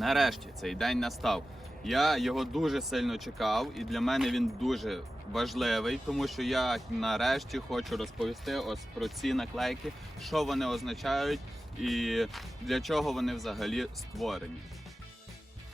Нарешті цей день настав. Я його дуже сильно чекав, і для мене він дуже важливий, тому що я нарешті хочу розповісти ось про ці наклейки, що вони означають і для чого вони взагалі створені.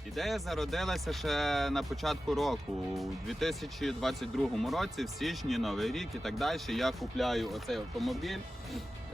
Ідея зародилася ще на початку року, у 2022 році, в січні, Новий рік і так далі. Я купляю оцей автомобіль.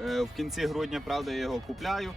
Е, В кінці грудня, правда, я його купляю.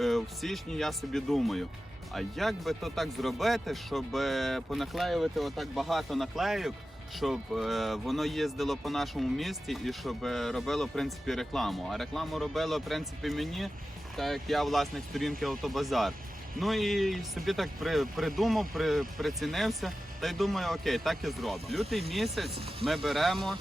Е, В січні я собі думаю, а як би то так зробити, щоб е, понаклеювати отак багато наклейок, щоб е, воно їздило по нашому місті і щоб е, робило в принципі рекламу. А рекламу робило в принципі мені, так як я власник сторінки Автобазар. Ну і собі так при, придумав, при, прицінився, та й думаю, окей, так і зробимо. Лютий місяць ми беремо,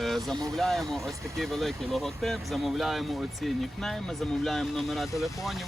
е, замовляємо ось такий великий логотип, замовляємо оці нікнейми, замовляємо номера телефонів,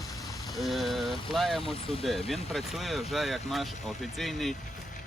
е, клеїмо сюди. Він працює вже як наш офіційний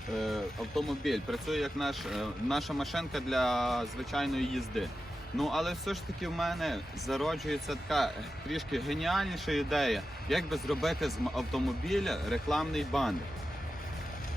е, автомобіль, працює як наш, е, наша машинка для звичайної їзди. Ну але все ж таки в мене зароджується така трішки геніальніша ідея, як би зробити з автомобіля рекламний банер.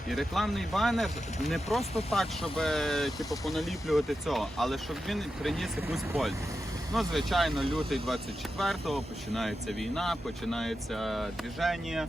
І рекламний банер не просто так, щоб типу, поналіплювати цього, але щоб він приніс якусь пользу. Ну, звичайно, лютий 24-го починається війна, починається движення.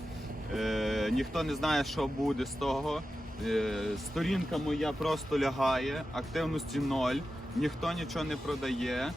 Е, ніхто не знає, що буде з того. Е, сторінка моя просто лягає, активності ноль, ніхто нічого не продає.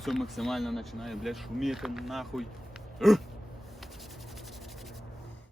Все максимально починає блядь, шуміти нахуй.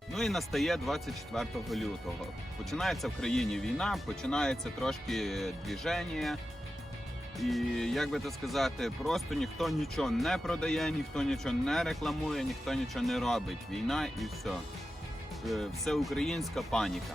Ну і настає 24 лютого. Починається в країні війна, починається трошки двіження. І як би то сказати, просто ніхто нічого не продає, ніхто нічого не рекламує, ніхто нічого не робить. Війна і все. Е, Всеукраїнська паніка.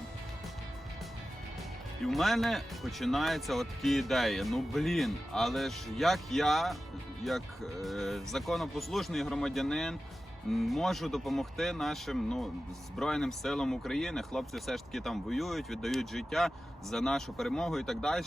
І в мене починаються от такі ідеї. Ну блін, але ж як я, як е, законопослушний громадянин, можу допомогти нашим ну, Збройним силам України. Хлопці все ж таки там воюють, віддають життя за нашу перемогу і так далі.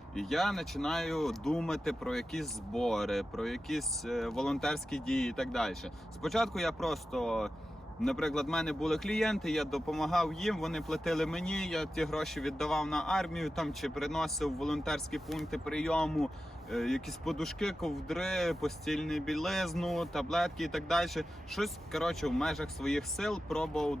І я починаю думати про якісь збори, про якісь е, волонтерські дії і так далі. Спочатку я просто. Наприклад, в мене були клієнти, я допомагав їм, вони платили мені. Я ті гроші віддавав на армію там чи приносив волонтерські пункти прийому, е, якісь подушки, ковдри, постільну білизну, таблетки і так далі. Щось коротше в межах своїх сил пробував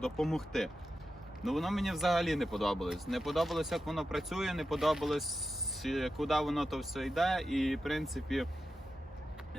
допомогти. Ну воно мені взагалі не подобалось. Не подобалось, як воно працює, не подобалось, куди воно то все йде. І в принципі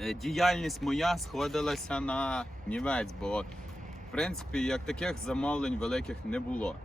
е, діяльність моя сходилася на нівець, бо в принципі як таких замовлень великих не було.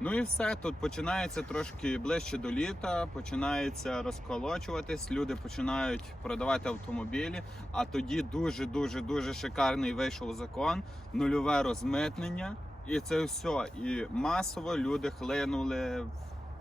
Ну і все, тут починається трошки ближче до літа, починається розколочуватись, люди починають продавати автомобілі. А тоді дуже дуже дуже шикарний вийшов закон, нульове розмитнення, і це все. І масово люди хлинули в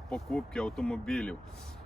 покупки автомобілів.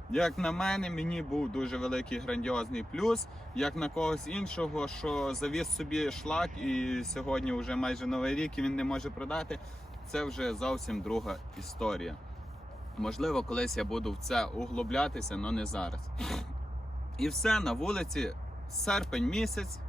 Як на мене, мені був дуже великий грандіозний плюс, як на когось іншого, що завіз собі шлак, і сьогодні вже майже новий рік і він не може продати. Це вже зовсім друга історія. Можливо, колись я буду в це углублятися, але не зараз. І все на вулиці, серпень місяць,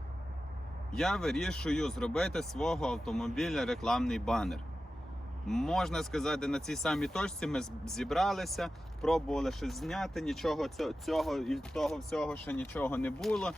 я вирішую зробити свого автомобіля рекламний банер. Можна сказати, на цій самій точці ми зібралися, пробували щось зняти, нічого цього, і того всього ще нічого не було.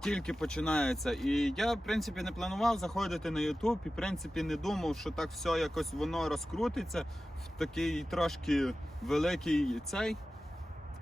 Тільки починається. І я, в принципі, не планував заходити на YouTube і в принципі не думав, що так все якось воно розкрутиться в такий трошки великий цей.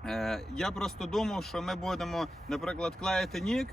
Е, я просто думав, що ми будемо, наприклад, клеїти нік,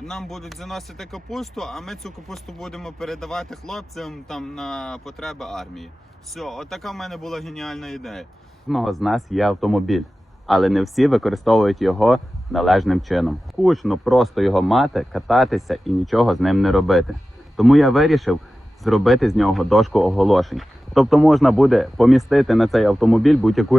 нам будуть заносити капусту, а ми цю капусту будемо передавати хлопцям там на потреби армії. Все, от така в мене була геніальна ідея. Кожного з нас є автомобіль, але не всі використовують його належним чином. Кучно просто його мати, кататися і нічого з ним не робити. Тому я вирішив зробити з нього дошку оголошень. Тобто можна буде помістити на цей автомобіль будь-яку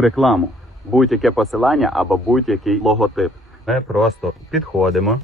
рекламу, будь-яке посилання або будь-який логотип. Ми просто підходимо,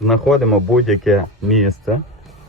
знаходимо будь-яке місце.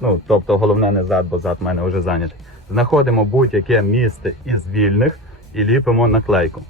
Ну, тобто, головне не зад, бо зад в мене вже зайнятий. Знаходимо будь-яке місце із вільних і ліпимо наклейку.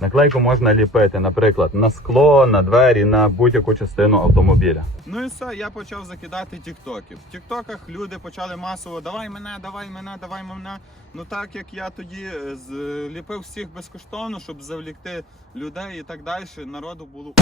Наклейку можна ліпити, наприклад, на скло, на двері, на будь-яку частину автомобіля. Ну і все, я почав закидати тіктоки. В тіктоках люди почали масово давай мене, давай мене, давай мене. Ну так як я тоді ліпив зліпив всіх безкоштовно, щоб завлікти людей і так далі, народу було.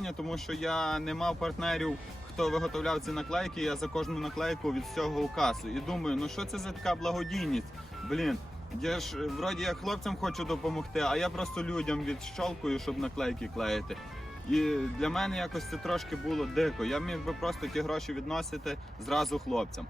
Вбило тому що я не мав партнерів, хто виготовляв ці наклейки. Я за кожну наклейку від всього у касу. І думаю, ну що це за така благодійність? Блін, я ж вроді як хлопцям хочу допомогти, а я просто людям відщолкую, щоб наклейки клеїти. І для мене якось це трошки було дико. Я міг би просто ті гроші відносити зразу хлопцям.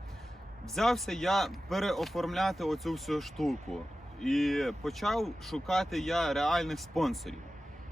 Взявся я переоформляти оцю всю штуку і почав шукати я реальних спонсорів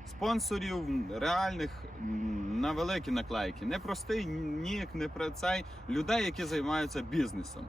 спонсорів реальних на великі наклейки. Не простий нік, не про цей людей, які займаються бізнесом.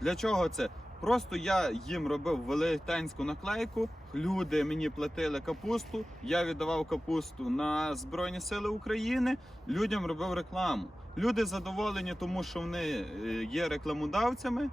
Для чого це? Просто я їм робив велетенську наклейку, люди мені платили капусту, я віддавав капусту на Збройні Сили України, людям робив рекламу. Люди задоволені, тому що вони е, є рекламодавцями.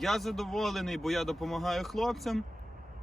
Я задоволений, бо я допомагаю хлопцям.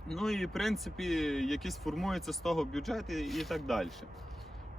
Ну і в принципі якісь формуються з того бюджети і, так далі.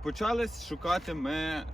Почали шукати ми е,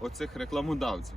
оцих рекламодавців.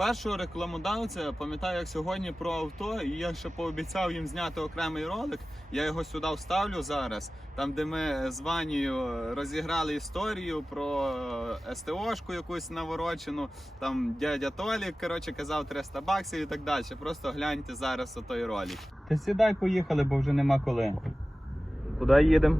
Першого рекламодавця пам'ятаю, як сьогодні про авто, і я ще пообіцяв їм зняти окремий ролик. Я його сюди вставлю зараз, там де ми з Ванією розіграли історію про СТОшку якусь наворочену. Там дядя Толік коротше, казав 300 баксів і так далі. Просто гляньте зараз отой ролик. Ти сідай, поїхали, бо вже нема коли. Куди їдемо?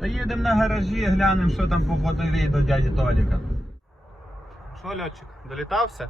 Та їдемо на гаражі, глянемо, що там по ходовій до дяді Толіка. Що, льотчик, долітався?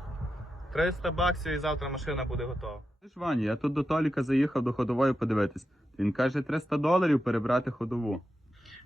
300 баксів і завтра машина буде готова. Ж Ваня, я тут до Толіка заїхав до ходової подивитись. Він каже 300 доларів перебрати ходову.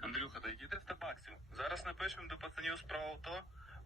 Андрюха, да які 300 баксів. Зараз напишемо до пацанів справа авто,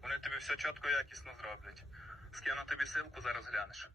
вони тобі все чітко якісно зроблять. Скину тобі силку, зараз глянеш.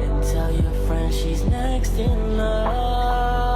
and tell your friend she's next in line.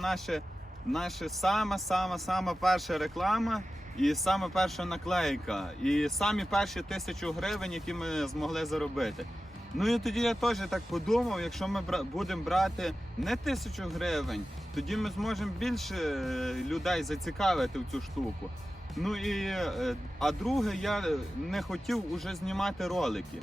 Наша, наша сама, сама, сама перша реклама і сама перша наклейка. І самі перші тисячу гривень, які ми змогли заробити. Ну і тоді я теж так подумав, якщо ми будемо брати не тисячу гривень, тоді ми зможемо більше е, людей зацікавити в цю штуку. Ну і е, а друге, я не хотів уже знімати ролики.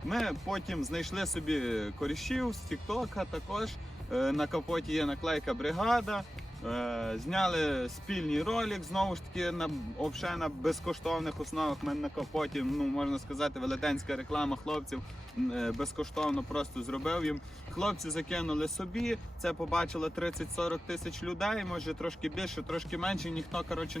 Ми потім знайшли собі корішів з Тіктока також. Е, На капоті є наклейка бригада. Е, Зняли спільний ролик, знову ж таки на обше на безкоштовних основах. Ми на капоті, ну можна сказати, велетенська реклама хлопців е, безкоштовно просто зробив їм. Хлопці закинули собі. Це побачило 30-40 тисяч людей. Може трошки більше, трошки менше. Ніхто коротше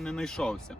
не знайшовся.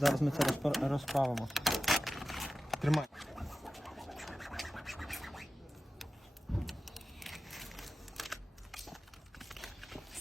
Зараз ми це розправимо. Тримай.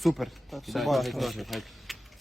Супер. Собачка.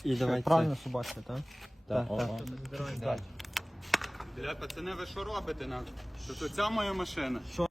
І давайте. Правильно собачка, так? Так, так. Бля, пацани, ви що робите нам? Що то ця моя машина? Що?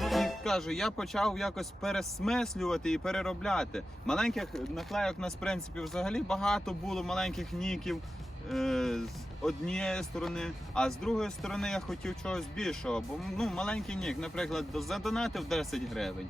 Ну кажу, я почав якось пересмислювати і переробляти. Маленьких наклейок у нас, в принципі, взагалі багато було маленьких ніків е, однієї сторони, а з другої сторони я хотів чогось більшого. Бо ну, маленький нік, наприклад, задонатив 10 гривень.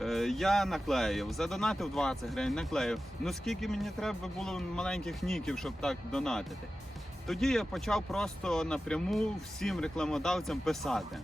Е, Я наклеїв, задонатив 20 гривень, наклеїв. Ну скільки мені треба було маленьких ніків, щоб так донатити? Тоді я почав просто напряму всім рекламодавцям писати.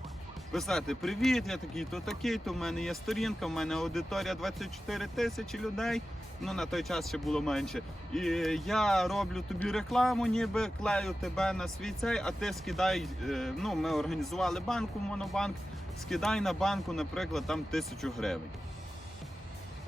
писати Привіт, я такий, то такий, то в мене є сторінка, в мене аудиторія 24 тисячі людей. Ну на той час ще було менше. І я роблю тобі рекламу, ніби клею тебе на свій цей, а ти скидай. е, Ну, ми організували банку, монобанк, скидай на банку, наприклад, там тисячу гривень.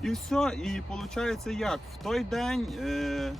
І все, і виходить як? В той день е,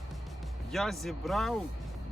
я зібрав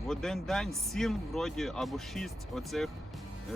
в один день сім вроді або шість оцих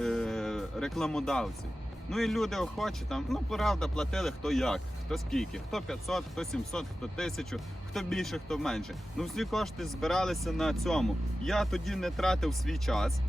е, рекламодавців. Ну і люди охочі там, ну правда, платили хто як, хто скільки, хто 500, хто 700, хто 1000, хто більше, хто менше. Ну всі кошти збиралися на цьому. Я тоді не тратив свій час.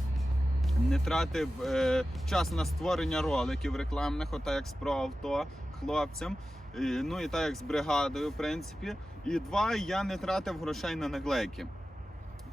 Не тратив е, час на створення роликів рекламних, отак як з про авто хлопцям. І, ну і так як з бригадою, в принципі. І два, я не тратив грошей на наклейки.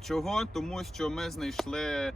Чого? Тому що ми знайшли е,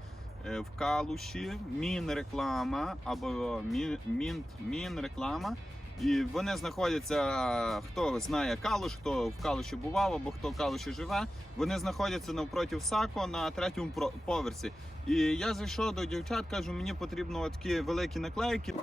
в Калуші мінреклама або мін, мін, мінреклама. І вони знаходяться, хто знає Калуш, хто в Калуші бував або хто в Калуші живе. Вони знаходяться навпроти Сако на третьому поверсі. І я зайшов до дівчат, кажу, мені потрібно такі великі наклейки.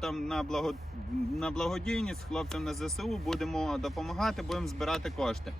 Там на благо... на благодійність хлопцям на ЗСУ будемо допомагати, будемо збирати кошти.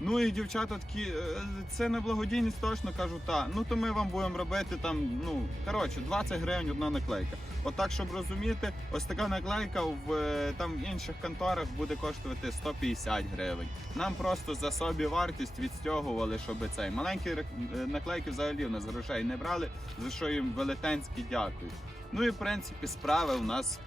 Ну і дівчата такі, «Е, це на благодійність точно кажу, так. Ну то ми вам будемо робити там, ну коротше, 20 гривень одна наклейка. Отак, щоб розуміти, ось така наклейка в е, там інших конторах буде коштувати 150 гривень. Нам просто за собі вартість відстягували, щоб цей маленькі е, наклейки взагалі в нас грошей не брали, за що їм велетенські дякую. Ну і в принципі справи в нас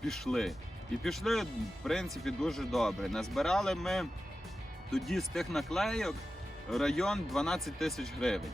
пішли. І пішли, в принципі, дуже добре. Назбирали ми тоді з тих наклейок район 12 тисяч гривень.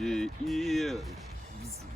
І, і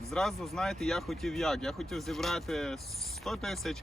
зразу, знаєте, я хотів як? Я хотів зібрати 100 тисяч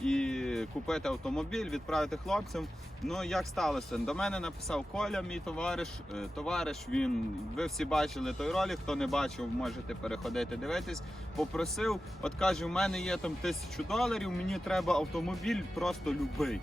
і купити автомобіль, відправити хлопцям. Ну як сталося? До мене написав Коля, мій товариш. Е, Товариш, він ви всі бачили той ролик. Хто не бачив, можете переходити дивитись. Попросив, от каже, у мене є там тисячу доларів, мені треба автомобіль, просто любий.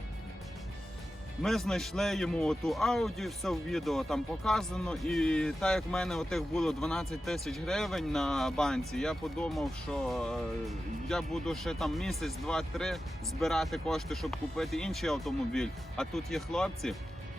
Ми знайшли йому ту ауді, все в відео там показано. І так як в мене отих було 12 тисяч гривень на банці, я подумав, що е, я буду ще там місяць, два-три збирати кошти, щоб купити інший автомобіль. А тут є хлопці.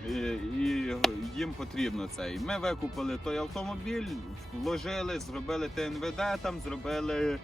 І, і їм потрібно цей. Ми викупили той автомобіль, вложили, зробили ТНВД, там зробили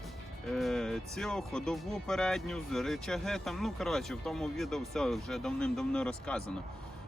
е, цю ходову передню, рычаги там. Ну коротше, в тому відео все вже давним-давно розказано.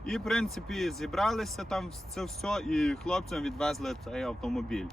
І в принципі зібралися там це все, і хлопцям відвезли цей автомобіль.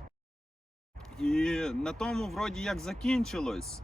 І на тому вроді як закінчилось.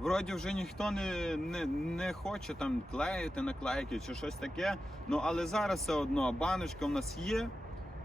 Вроді вже ніхто не, не, не хоче там клеїти наклейки чи щось таке. Ну але зараз все одно баночка в нас є.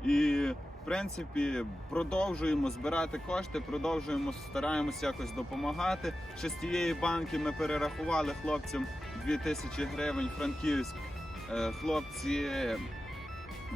І принципі продовжуємо збирати кошти, продовжуємо стараємося якось допомагати. Ще з тієї банки ми перерахували хлопцям 2000 гривень Франківськ. Е, Хлопці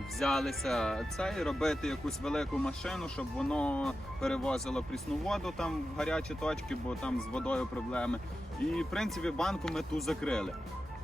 взялися цей робити якусь велику машину, щоб воно перевозило прісну воду там в гарячі точки, бо там з водою проблеми. І в принципі банку ми ту закрили.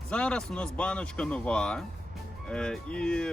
Зараз у нас баночка нова. Е, і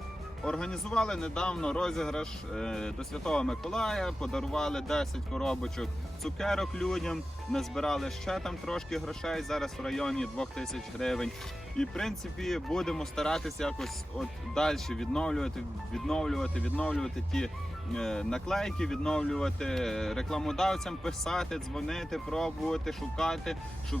організували недавно розіграш е, до Святого Миколая, подарували 10 коробочок цукерок людям, назбирали ще там трошки грошей, зараз в районі 2000 гривень. І в принципі будемо старатися якось от далі відновлювати, відновлювати, відновлювати ті е, наклейки, відновлювати рекламодавцям, писати, дзвонити, пробувати, шукати, щоб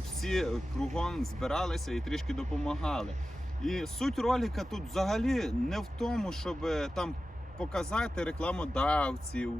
всі кругом збиралися і трішки допомагали. І суть ролика тут взагалі не в тому, щоб е, там показати рекламодавців,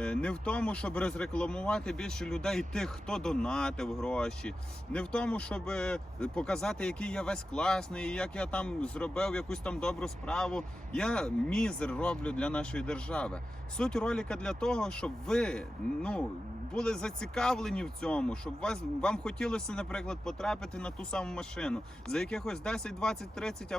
е, не в тому, щоб розрекламувати більше людей тих, хто донатив гроші, не в тому, щоб е, показати, який я весь класний, як я там зробив якусь там добру справу. Я мізер роблю для нашої держави. Суть ролика для того, щоб ви ну були зацікавлені в цьому, щоб вас вам хотілося, наприклад, потрапити на ту саму машину за якихось 10, 20, 30, а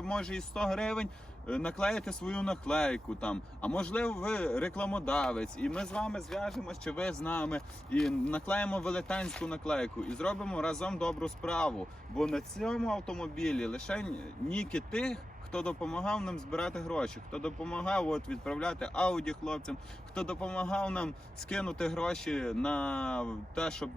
може і 100 гривень. е, Наклеїти свою наклейку там, а можливо, ви рекламодавець, і ми з вами зв'яжемось, чи ви з нами, і наклеїмо велетенську наклейку і зробимо разом добру справу. Бо на цьому автомобілі лише ніки тих, хто допомагав нам збирати гроші, хто допомагав от, відправляти ауді хлопцям, хто допомагав нам скинути гроші на те, щоб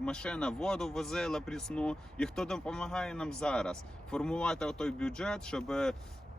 машина воду возила прісну, і хто допомагає нам зараз формувати той бюджет, щоб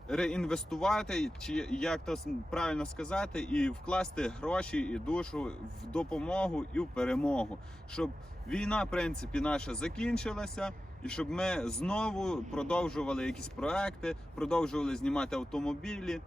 реінвестувати, чи як то правильно сказати, і вкласти гроші і душу в допомогу і в перемогу, щоб війна, в принципі, наша закінчилася. І щоб ми знову продовжували якісь проекти, продовжували знімати автомобілі,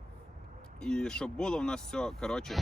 і щоб було в нас все коротше.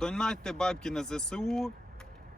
Донатьте бабки на ЗСУ.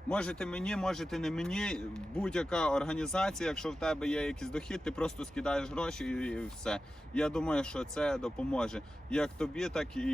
Можете мені, можете не мені. Будь-яка організація, якщо в тебе є якийсь дохід, ти просто скидаєш гроші і все. Я думаю, що це допоможе як тобі, так і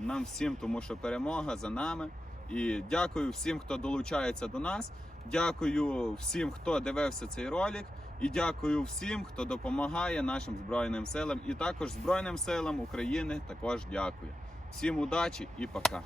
нам всім, тому що перемога за нами. І дякую всім, хто долучається до нас. Дякую всім, хто дивився цей ролик. І дякую всім, хто допомагає нашим збройним силам. І також Збройним силам України також дякую. Всім удачі і пока.